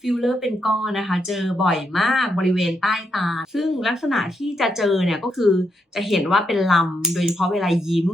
ฟิลเลอร์เป็นก้อนนะคะ เจอบ่อยมากบริเวณใต้ตา ซึ่งลักษณะที่จะเจอเนี่ยก็คือจะเห็นว่าเป็นลำ โดยเฉพาะเวลายิ้ม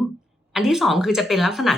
อันที่สองคือจะเป็นลักษณะ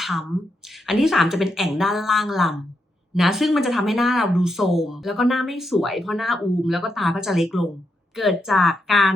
ช้ำๆ อันที่สามจะเป็นแอ่งด้านล่างลำนะ ซึ่งมันจะทำให้หน้าเราดูโทรมแล้วก็หน้าไม่สวย เพราะหน้าอูม แล้วก็ตาก็จะเล็กลง เกิดจากการ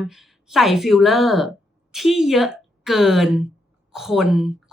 ใส่ฟิลเลอร์ที่เยอะเกิน คน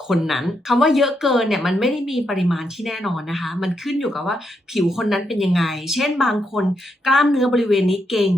คนนั้นคำว่าเยอะเกินเนี่ยมันไม่ได้มีปริมาณที่แน่นอนนะคะ มันขึ้นอยู่กับว่าผิวคนนั้นเป็นยังไง เช่นบางคนกล้ามเนื้อบริเวณนี้เก่ง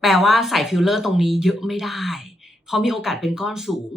แปลว่าใส่ฟิลเลอร์ตรงนี้เยอะไม่ได้ เพราะมีโอกาสเป็นก้อนสูง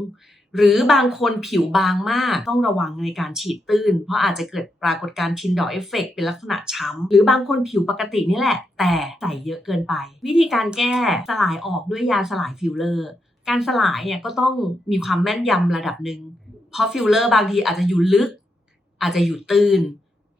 หรือบางคนผิวบางมากต้องระวังในการฉีดตื้น เพราะอาจจะเกิดปรากฏการณ์ทินดอร์เอฟเฟกเป็นลักษณะช้ำ หรือบางคนผิวปกตินี่แหละ แต่ใส่เยอะเกินไป วิธีการแก้สลายออกด้วยยาสลายฟิลเลอร์ การสลายเนี่ยก็ต้องมีความแม่นยำระดับหนึ่งเพราะฟิลเลอร์บางทีอาจจะอยู่ลึก อาจจะอยู่ตื้น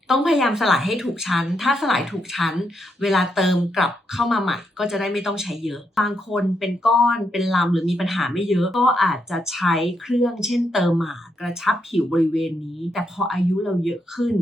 ต้องพยายามสลายให้ถูกชั้น ถ้าสลายถูกชั้น เวลาเติมกลับเข้ามาใหม่ ก็จะได้ไม่ต้องใช้เยอะ บางคนเป็นก้อนเป็นลำหรือมีปัญหาไม่เยอะ ก็อาจจะใช้เครื่องเช่นเติมหมากระชับผิวบริเวณนี้ แต่พออายุเราเยอะขึ้น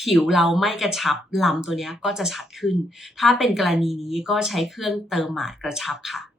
ผิวเราไม่กระชับลำตัวนี้ก็จะชัดขึ้น ถ้าเป็นกรณีนี้ก็ใช้เครื่องเติมหมากระชับค่ะ